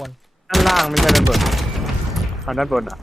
บนด้านล่างไม่ใช่ด้านบนเอาด้านบนอะ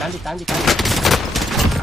ตามติดตามติดตาม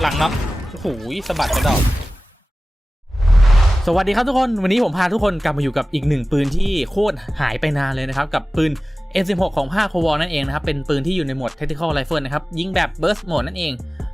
หลังเนาะโอ้โหสะบัดกระดอกสวัสดีครับทุกคน วันนี้ผมพาทุกคนกลับมาอยู่กับอีกหนึ่งปืนที่โคตรหายไปนานเลยนะครับ กับปืน M16 ของภาคโควอนั่นเองนะครับ เป็นปืนที่อยู่ในโหมด Tactical Rifle นะครับ ยิงแบบ Burst Mode นั่นเอง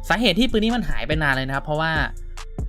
สาเหตุที่ปืนนี้มันหายไปนานเลยนะครับ เพราะว่า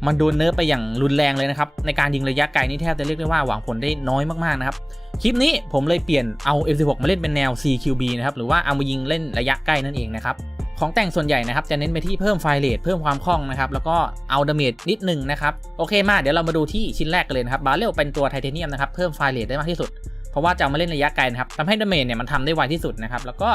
มันโดนเนิร์ฟไปอย่างรุนแรงเลยนะครับ ในการยิงระยะไกลนี่แทบจะเรียกได้ว่าหวังผลได้น้อยมากๆนะครับ คลิปนี้ผมเลยเปลี่ยนเอา M16 มาเล่นเป็นแนว CQB นะครับ หรือว่าเอามายิงเล่นระยะใกล้นั่นเองนะครับของแต่งส่วนใหญ่นะครับจะเน้นไปที่เพิ่มไฟเรทเพิ่มความคล่องนะครับแล้วก็เอาดาเมจนิดหนึ่งนะครับโอเคมาเดี๋ยวเรามาดูที่ชิ้นแรกกันเลยนะครับบาเรลเป็นตัวไทเทเนียมนะครับเพิ่มไฟเรทได้มากที่สุด เพราะว่าจะามาเล่นระยะไกลนะครับทำให้ดาเมจเนี่ยมันทำได้ไวที่สุดนะครับแล้วก็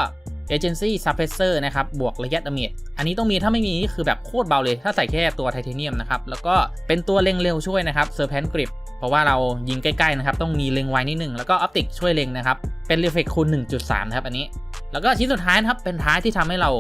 เอเจนซี่ซับเพสเซอร์นะครับ บวกระยะดาเมจอันนี้ต้องมีถ้าไม่มีนี่คือแบบโคตรเบาเลย ถ้าใส่แค่ตัวไทเทเนียมนะครับ แล้วก็เป็นตัวเล็งเร็วช่วยนะครับเซอร์เพนกริปเพราะว่าเรายิงใกล้ๆนะครับ ต้องมีเล็งไวนิดนึง แล้วก็ออปติกช่วยเล็งนะครับ เป็นรีเฟกคูณ1.3 นะครับอันนี้ แล้วก็ชิ้นสุดท้ายนะครับ เป็นท้ายที่ทำให้เรา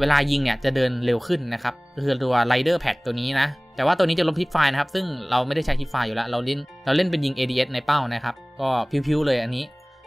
เวลายิงเนี่ยจะเดินเร็วขึ้นนะครับคือตัว Rider Pad ตัวนี้นะแต่ว่าตัวนี้จะลบทิปไฟนะครับ ซึ่งเราไม่ได้ใช้ทิปไฟอยู่แล้ว เราเล่นเราเล่นเป็นยิง ADS ในเป้านะครับ ก็พิวๆเลยอันนี้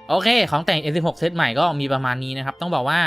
โอเค ของแต่ง S16 เซตใหม่ก็มีประมาณนี้นะครับ ต้องบอกว่า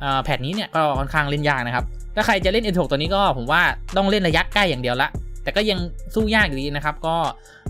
เอ่อแพทนี้เนี่ยก็ค่อนข้างเล่นยากนะครับ ถ้าใครจะเล่น S16 ตัวนี้ก็ผมว่าต้องเล่นระยะใกล้อย่างเดียวละ แต่ก็ยังสู้ยากอยู่ดีนะครับ ก็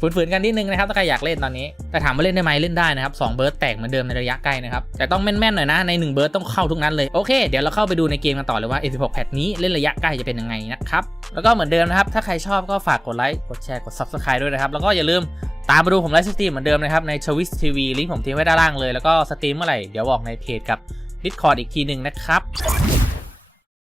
ฝืนๆกันนิดนึงนะครับถ้าใครอยากเล่นตอนนี้ แต่ถามว่าเล่นได้ไหมเล่นได้นะครับ2เบิร์ดแตกเหมือนเดิมในระยะใกล้นะครับ แต่ต้องแม่นๆหน่อยนะ ใน1เบิร์ดต้องเข้าทุกนัดเลย โอเค เดี๋ยวเราเข้าไปดูในเกมกันต่อเลยว่า S16 แพทนี้เล่นระยะใกล้จะเป็นยังไงนะครับ แล้วก็เหมือนเดิมนะครับ ถ้าใครชอบก็ฝากกดไลค์ กดแชร์ กด Subscribe ด้วยนะครับ แล้วก็อย่าลืมตามมาดูผมไลฟ์สตรีมเหมือนเดิมนะครับในชวิสทีวีลิงก์ผมทิ้งไว้ด้านล่างเลยแล้วก็สตรีมเมื่อไหร่เดี๋ยวบอกในเพจกับ Discord อีกทีหนึ่งนะครับ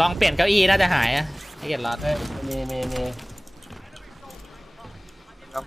ลองเปลี่ยนเก้าอี้น่าจะหายอะให้เกียรติรอดเอ้ยมเมเม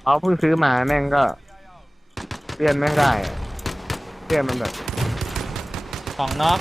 เอาเพิ่งซื้อมาแม่งก็เปลี่ยนไม่ได้อะเปลี่ยนมันแบบของน็อก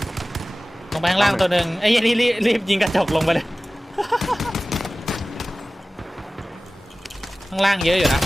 ลงไปข้างล่างตัวหนึ่งไอ้ยนี่รีบรีบยิงกระจกลงไปเลย ข้างล่างเยอะอยู่นะ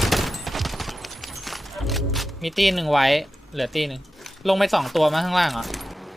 มีตีหนึ่งไว้ เหลือตีหนึ่งลงไปสองตัวมาข้างล่างเหรอะ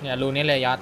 เนี่ยรูนี้เลยยอด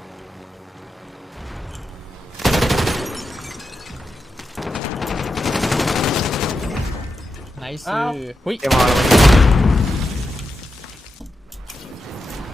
ไนซ์หุ้ยเกมอล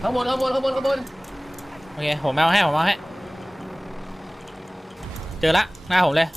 ข้างบนข้างบนข้างบนข้างบนโอเคผมเอาให้ผมเอาให้ เจอละหน้าผมเลย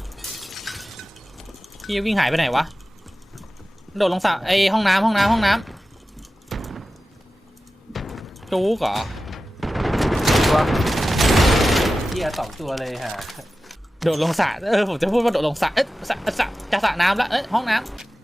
พี่วิ่งหายไปไหนวะโดดลงสระไอห้องน้ำห้องน้ำห้องน้ำจู๊กเหรอเที่ยสองตัวเลยฮะโดดลงสระเออผมจะพูดว่าโดดลงสระเอ๊ะสระสระจะสระน้ำแล้วเอ๊ะห้องน้ำ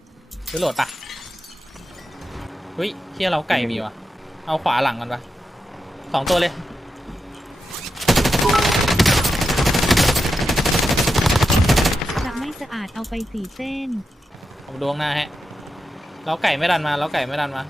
หรือโหลดปะเฮ้ยเที่ยเราไก่มีวะเอาขวาหลังกันปะสองตัวเลย จะไม่สะอาดเอาไปสี่เส้น ผมดูข้างหน้าฮะ เราไก่ไม่ดันมา เราไก่ไม่ดันมา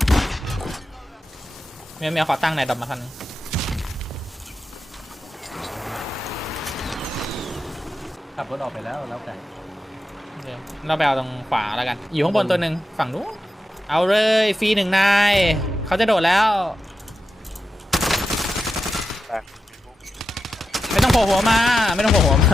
เมียเมียขอตั้งไหนอยดับมาคันนึงขับรถออกไปแล้วแล้วไก่โอ เคเราไปเอาตรงขวาแล้วกัน อยู่ข้างบนตัวหนึ่งฝั่งนู้นเอาเลยฟรีหนึ่งนายเขาจะโดดแล้ว ไม่ต้องโผล่หัวมา ไม่ต้องโผล่หัวมา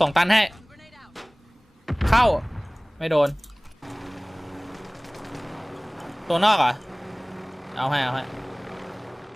ส่งตันให้ เข้า ไม่โดน ตัวนอกเหรอ เอาให้ เอาให้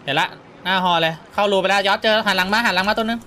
เห็นละ หน้าฮอเลย เข้ารูไปแล้วยอดเจอหันหลังมาหันหลังมาตัวนึง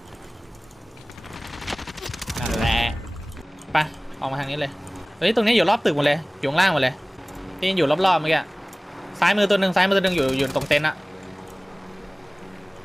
นั่นแหละ ไปออกมาทางนี้เลยเฮ้ยตรงนี้อยู่รอบตึกหมดเลยอยู่ข้างล่างหมดเลยที่อยู่รอบๆเมื่อกี้ซ้ายมือตัวหนึ่งซ้ายมือตัวหนึ่งอยู่อยู่ตรงเต็นท์อะ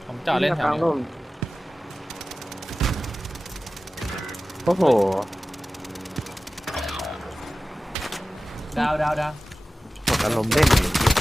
ผมจอดเล่นแถวนี้ร่มโอ้โหดาวดาวดาวหมดอารมณ์เล่นเลย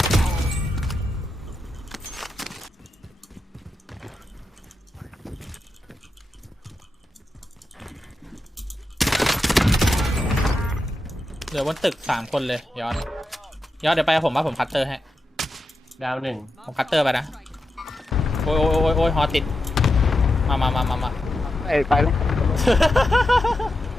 ลือบนตึกสามคนเลยย้อนย้อนเดี๋ยวไปกับผมว่าผมคัตเตอร์ให้ดาวหนึ่งผมคัตเตอร์ไปนะโอ้ยโอ้ยโอ้ยโอ้ยฮอติด มามามามามาไอ้ไปแล้ว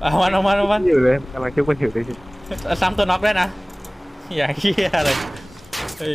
เอามันเอามันเอามันอยู่เลยกำลังชุบกันอยู่เลยสิซ้ำตัวน็อกด้วยนะอย่าเฮียเลยเฮ้ย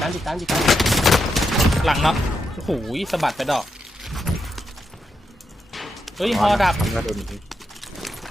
ตามติดตามติดตามหลังน็อกโอ้โหสะบัดไปดอก เฮ้ยฮอดับ มันก็โดน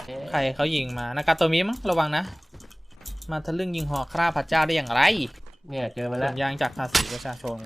เอ๊ะใครเขายิงมา นากาโตมิมั้งระวังนะ มาทะลึ่งยิงหอฆ่าพระเจ้าได้อย่างไรเนี่ยเจอมาส่แล้ววนยางจากภาษีประชาชน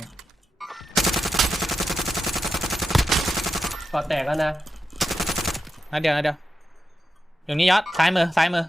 ก่อแตกแล้วนะนัดเดียวนัดเดียวอย่างนี้ยอดซ้ายมือซ้ายมือ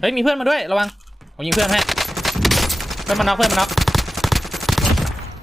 เฮ้ยมีเพื่อนมาด้วยระวัง ผมยิงเพื่อนให้ เพื่อนมาน็อกเพื่อนมาน็อก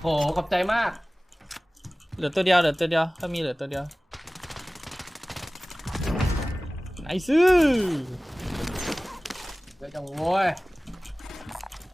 โหขอบใจมากเหลือตัวเดียวเหลือตัวเดียวถ้ามีเหลือตัวเดียว ไนซื้อเดี๋ยวจังโว้ย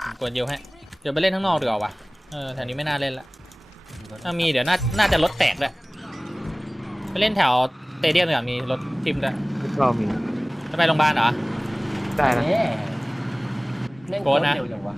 ผมกดเดียวให้เดี๋ยวไปเล่นข้างนอกดีกว่าวะเออแถวนี้ไม่น่าเล่นละถ้ามีเดี๋ยวน่าน่าจะรถแตกด้วยไปเล่นแถวสเตเดียมดีกว่ามีรถทิมด้วยก็มีจะไปโรงพยาบาลเหรอ ได้นะแน่แม่งโกดนะ เร็วจังวะ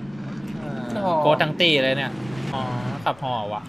โกดังตีเลยเนี่ยอ๋อขับหอวะ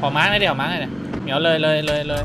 ขอมาร์กหน่อยเดี๋ยวมาร์กหน่อยเนี่ยเหนียวเลยเลยเลยเลย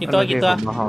กี่ตัวกี่ตัวผมมาฮอ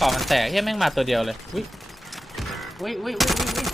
ก่อมันแตกที่แม่งมาตัวเดียวเลยอุ้ยอุ้ยอุ้ยอุ้ยอุ้ยอุ้ย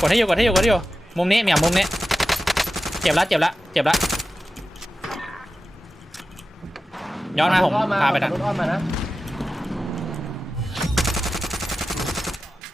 กดให้อยู่กดให้อยู่กดให้อยู่มุมนี้เหมียวมุมนี้เจ็บละเจ็บละเจ็บละย้อนมาผมรถพาไปดักรถอ้อมมานะ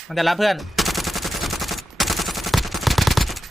มันจะรับเพื่อน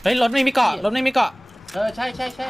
เฮ้ยรถไม่มีเกาะรถไม่มีเกาะเออใช่ใช่ใช่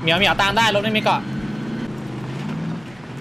เหมียวเหมียวตามได้รถไม่มีเกาะ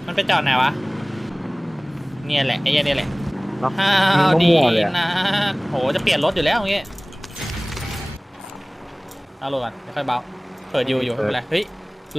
มันไปจอดไหนวะ เนี่ยแหละไอ้เหี้ยเนี่ยแหละล็อกอ้าวดีมั่วๆเลยอะนะโหจะเปลี่ยนรถอยู่แล้วอย่างเงี้ยเอารถก่อนเดี๋ยวค่อยเบาเปิดอยู่อยู่ไม่เป็นไรเฮ้ย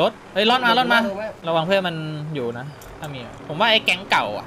รถเฮ้ยรถมารถมาลงแล้วระวังเพื่อนมันอยู่นะถ้ามีผมว่าไอ้แก๊งเก่าอะ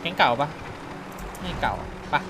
แก๊งเก่าปะไม่เก่าปะ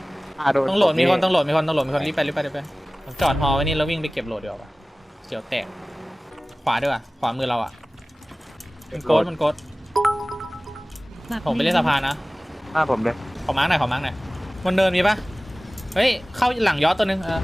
อ่าโดนต้องโหลดมีคนต้องโหลดมีคนต้องโหลดมีคนรีบไปรีบไปรีบไปผมจอดฮอไว้นี่แล้ววิ่งไปเก็บโหลดเดียวาปะเสียวแตกขวาด้วยว่ะขวามือเราอะมันโกดมันโกด แบบผมไปเล่นสะพานนะหน้าผมเลยขอมาร์กหน่อยขอมาร์กหน่อยบนเดินมีปะเฮ้ยเข้าหลังยอดตัวนึงเออ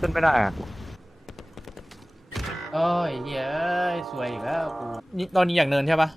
ขึ้นไม่ได้อะโอ้ยเย้ยสวยอีกแล้วกูนี่ตอนนี้อย่างเนินใช่ปะ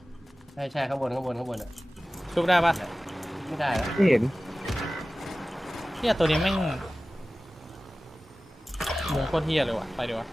ใช่ใช่ข้างบนข้างบนข้างบนอะชุบได้ปะไม่ได้แล้วไม่เห็นเฮียตัวนี้แม่งมุงโคตรเฮียเลยว่ะไปดีวะ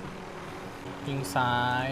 ยิงซ้าย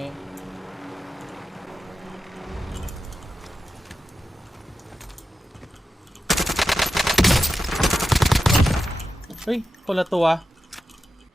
เฮ้ย คนละตัว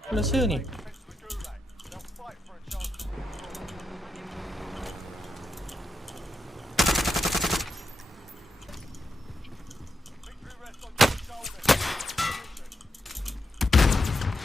คนละชื่อนี่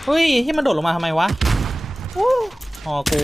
เฮ้ย ที่มันโดดลงมาทำไมวะวู้หอกู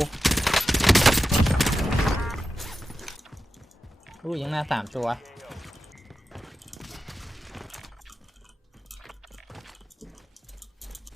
อู้ยังหน้าสามตัว ไ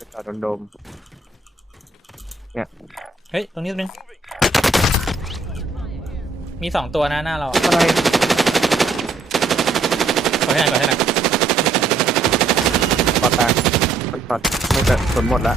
ป จอดโดมเฮ้ย ตรงนี้ตรงนี้มีสองตัวนะหน้าเราๆอะไรขอให้หน่อยขอให้หน่อยปอดตายมันปอดไม่เกิดสนหมดละ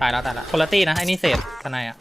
ตายแล้วตายแล้วคุณตี้นะไอ้นี่เศษทนายอะ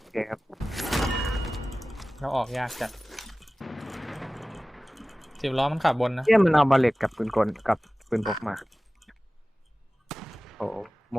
โอเคครับเราออกยากจัดสิบล้อมันขับบนนะเที่ยมันเอาบาเลตกับปืนกลกับปืนพกมา โอ้ โหโม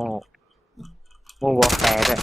โมวอลแคร์ด้วย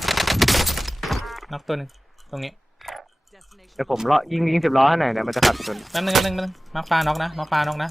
น็อกตัวหนึ่งตรงนี้เดี๋ยวผมเลาะยิงยิงสิบล้อให้หน่อยเดี๋ยวมันจะขัดสนแป๊บนึงแป๊บนึงแป๊บนึงมาร์คปลาน็อกนะมาร์คปลาน็อกนะ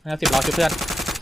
แล้วสิบล้อช่วยเพื่อน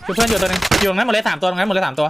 ช่วยเพื่อนอยู่ตัวหนึงอยู่ตรงนั้นหมดเลยสามตัวตรงนั้นหมดเลยสามตัว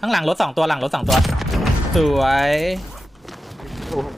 ข้างหลังรถสองตัวหลังรถสองตัว สวย โอ้โห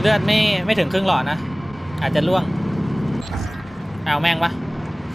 เลือดไม่ไม่ถึงครึ่งหลอดนะ อาจจะล่วง เอาแม่งปะ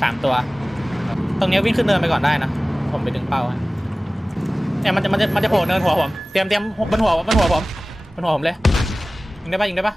สามตัว ตรงเนี้ยวิ่งขึ้นเนินไปก่อนได้นะ ผมไปดึงเป้าให้เนี่ยมันจะมันจะมันจะโผล่เนินหัวผม เตรียมเตรียมบนหัวบนหัวผมบนหัวผมเลย ยิงได้ปะยิงได้ปะ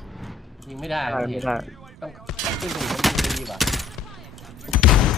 ยิงไม่ได้ได้พี่ไม่ได้ต้องต้องขึ้นไปถึงมันดีป่ะ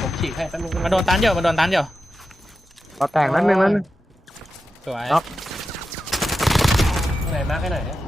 ผมฉีกให้แป๊บนึงมันโดนตันเดียวมันโดนตันเดียวเราแตกนั้นหนึ่งนั้นสวยน็อกไหนมาร์คให้หน่อยเนี่ย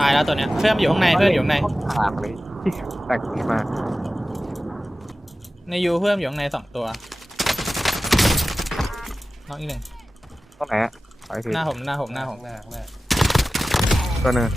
ตายแล้วตัวเนี้ยเพื่อนอยู่ข้างในเพื่อนอยู่ข้างในปากเลยแตกขึ้นมาในยูเพื่อนอยู่ข้างในสองตัวน้องอีกหนึ่งตรงไหนอะไปทีหน้าผมหน้าผมหน้าผมหน้าหน้าตัวหนึ่ง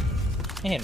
ไม่เห็น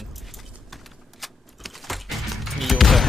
มีอยู่เกิด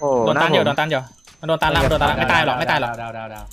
โอ้โดนหน้าตันผเดียวมโดนตันเดียวมันโดนตันแล้วมันโดนตันแล้วไม่ตายหรอกไม่ตายหรอกดาวดาวดาว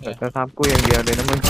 เดี๋ยวจะทำกูอย่างเดียวเลยนะมึง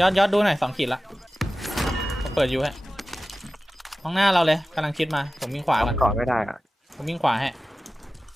ยอดยอดดูหน่อยสองขีดละผม เปิดอยู่ฮะห้องหน้าเราเลยกำลังคิดมา ผมวิ่งขวาก่อนก่อนไม่ได้อะผมวิ่งขวาให้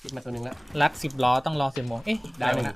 คิดมาตัวหนึงแล้ว รักสิบล้อต้องรอสิบโมงเอ๊ะได้ได้หไหนึ่มงนะ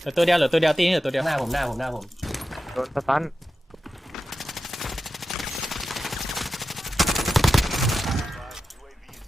เหลือตัวเดียวเหลือตัวเดียวตีนี่เหลือตัวเดียวหน้าผมหน้าผมหน้าผมโดนสตัน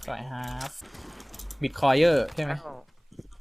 สวยฮาร์ฟบิตคอยเออร์ใช่ไหม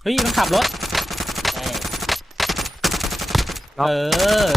เฮ้ยมันขับรถใช่ เออ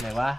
ไหนวะ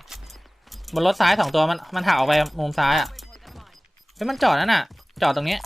บนรถซ้ายสองตัวมันมันหักออกไปมุมซ้ายอะเฮ้ยมันจอดนั่นน่ะ จอดตรงเนี้ย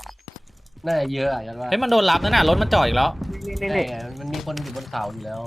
น่าจะเยอะอะยันว่าเฮ้ยมันโดนรับนั่นน่ะรถมันจอดอีกแล้วนี่ใช่นี่นี่ไงมันมีคนอยู่บนเขาอยู่แล้ว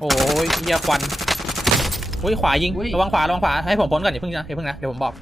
โอ้ยเหี้ยควันอุ้ยขวายิงอุ้ยระวังขวาระวังขวาให้ผมพ้นก่อนอย่าเพิ่งนะอย่าเพิ่งนะเดี๋ยวผมบอก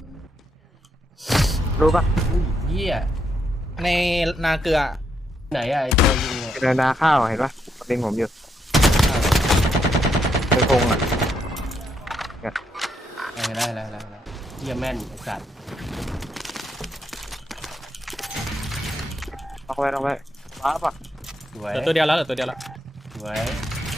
รู้ปะอุ้ยเหี้ยในนาเกลือไหนอะไอตัวยิงเนี่ยเดินนาข้าวเห็นปะลิงผมอยู่ ไปพงอะได้ได้ได้ได้ได้เหี้ยแม่นไอ้สัตว์ล็อกไว้ล็อกไว้ว้าปะสวยเหลือตัวเดียวแล้วเหลือตัวเดียวแล้วสวย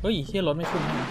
เฮ้ยเชี่ยรถไม่ขึ้นนะ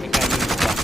ไม่ไกลยิงผมว่ะ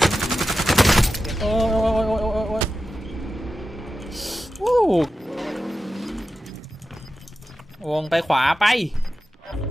โอ้ยโอ้ยโอ้ยโอ้ยโอ้ยโอ้ยวู้วงไปขวาไป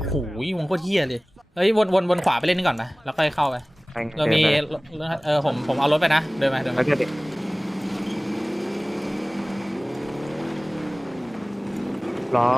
โอ้ยวงโคตรเฮี้ยเลย เฮ้ยวนวนวนขวาไปเล่นนี่ก่อนนะแล้วค่อยเข้าไปแม่งเรามีดินรถเออผมผมเอารถไปนะ เดินมาเดินไปมาแล้วเด็กรอ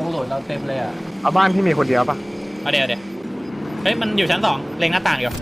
ต้องโหลดเราเต็มเลยอะ เอาบ้านที่มีคนเดียวปะเอาเดี๋ยวเดี๋ยวเฮ้ยมันอยู่ชั้นสองเล็งหน้าต่างอยู่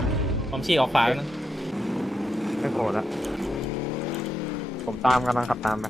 ผมชี้ออกขวาแล้วนึงไม่โผล่ละผมตามกำลังขับตามไป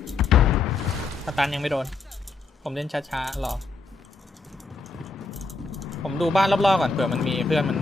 สตันยังไม่โดน ผมเล่นช้าๆรอ ผมดูบ้านรอบๆก่อนเผื่อมันมีเพื่อนมัน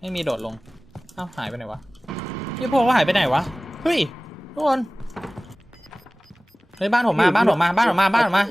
ไม่มีโดดลงเอ้าหายไปไหนวะนี่พวกว่าหายไปไหนวะเฮ้ยทุกคนเฮ้ยบ้านผมมาบ้านผมมาบ้านผมมาบ้านผมมา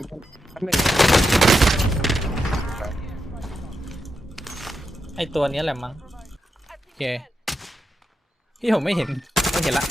ไอตัวนี้แหละมั้งโอเคพี่ผมไม่เห็นไม่เห็นละ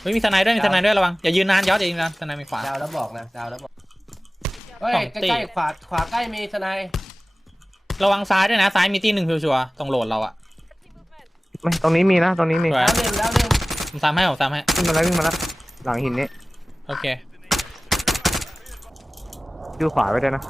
เฮ้ยมีทนายด้วยมีทนายด้วยระวังอย่ายืนนานยอดอย่ายืนนานทนายมีขวา ดาวแล้วบอกนะดาวแล้วบอกเฮ้ยสองใกตีล้ๆขวาขวาใกล้มีทนายระวังซ้ายด้วยนะซ้ายมีที่หนึ่งชัวร์ๆตรงโหลดเราอะไม่ตรงนี้มีนะ ตรงนี้มีสวยดาวหนึ่งดาวหนึ่งผมซ้ำให้ผมซ้ำให้วิ่งมาแล้ววิ่งมาแล้วหลังหินนี้โอเคดูขวาไว้ด้วยนะ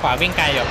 ขวาวิ่งไกลอยู่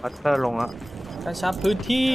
พัตเตอร์ลงแล้ว กระชับพื้นที่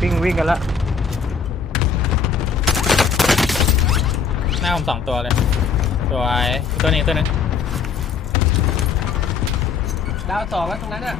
วิ่งวิ่งกันแล้วหน้าผมสองตัวเลยสวยตัวนี้ตัวหนึงดาวสองแล้วตรงนั้นอะ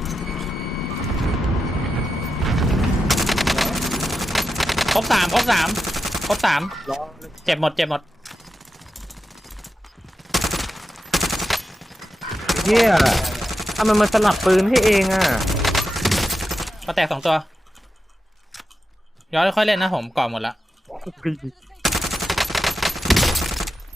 ครบสามครบสามครบสามล้อเจ็บหมดเจ็บหมดเฮียทำไมมันสลับปืนให้เองอะ ก็แตกสองตัว ย้อนค่อยๆเล่นนะผมก่อนหมดละ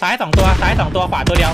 ซ้ายสองตัวซ้ายสองตัวขวาตัวเดียว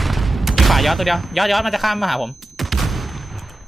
มีขวาย้อนตัวเดียวย้อนย้อนมันจะข้ามมาหาผม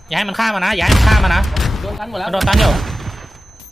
อย่าให้มันข้ามมานะอย่าให้มันข้ามมานะโดนกันหมดแล้วมันโดนตันอยู่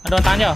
มันโดนตันอยู่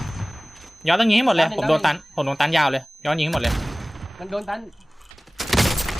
ย้อนต้องยิงให้หมดเลยผมโดนตันผมโดนตันยาวเลย ย้อนยิงให้หมดเลย มันโดนตัน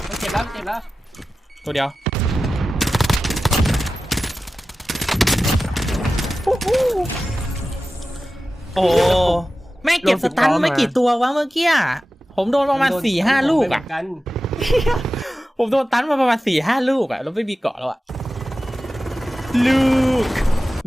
มันเจ็บแล้วมันเจ็บแล้วตัวเดียว โอ้โหแม่งเก็บสตันไม่กี่ตัววะเมื่อกี้อะผมโดนประมาณนโดนสี่ห้าลูกอะเหมืนกันผมโดนตันมาประมาณสี่ห้าลูกอะแล้วไม่มีเกาะแล้วอะ ลูก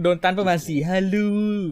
โดนตันประมาณสี่ห้าลูก